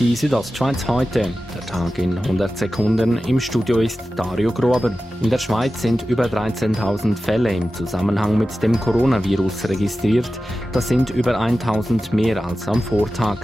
Die Südostschweiz heute. Der Tag in 100 Sekunden. Im Studio ist Dario Grober. In der Schweiz sind über 13.000 Fälle im Zusammenhang mit dem Coronavirus registriert. Das sind über 1.000 mehr als am Vortag.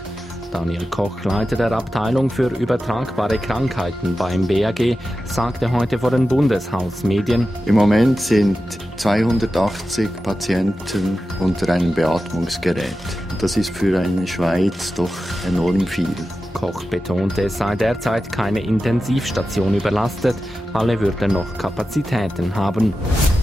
Daniel Koch, Leiter der Abteilung für übertragbare Krankheiten beim BAG, sagte heute vor den Bundeshausmedien. Im Moment sind 280 Patienten unter einem Beatmungsgerät. Das ist für eine Schweiz doch enorm viel. Koch betonte, es sei derzeit keine Intensivstation überlastet, alle würden noch Kapazitäten haben.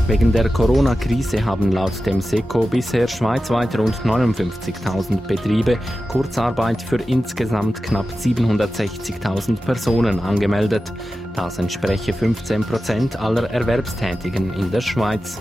Wegen der Corona-Krise haben laut dem SECO bisher schweizweit rund 59.000 Betriebe Kurzarbeit für insgesamt knapp 760.000 Personen angemeldet. Das entspreche 15 Prozent aller Erwerbstätigen in der Schweiz.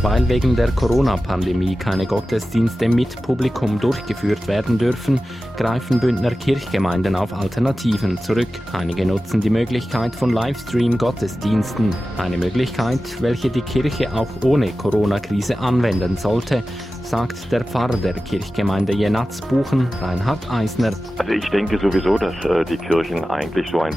Weil wegen der Corona-Pandemie keine Gottesdienste mit Publikum durchgeführt werden dürfen, greifen Bündner Kirchgemeinden auf Alternativen zurück. Einige nutzen die Möglichkeit von Livestream-Gottesdiensten. Eine Möglichkeit, welche die Kirche auch ohne Corona-Krise anwenden sollte sagt der Pfarrer der Kirchgemeinde Jenatz Buchen, Reinhard Eisner. Also ich denke sowieso, dass äh, die Kirchen eigentlich so ein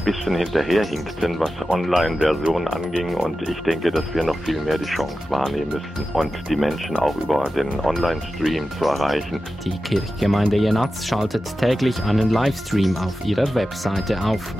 bisschen hinterherhinkten, was Online-Versionen anging und ich denke, dass wir noch viel mehr die Chance wahrnehmen müssten und die Menschen auch über den Online-Stream zu erreichen. Die Kirchgemeinde Jenatz schaltet täglich einen Livestream auf ihrer Webseite auf.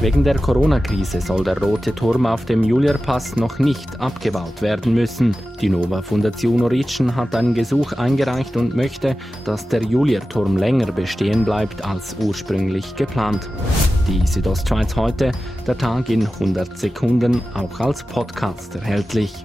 Wegen der Corona-Krise soll der rote Turm auf dem Julierpass noch nicht abgebaut werden müssen. Die Nova Fundation Origin hat ein Gesuch eingereicht und möchte, dass der Julierturm länger bestehen bleibt als ursprünglich geplant. Die Südostschweiz heute, der Tag in 100 Sekunden, auch als Podcast erhältlich.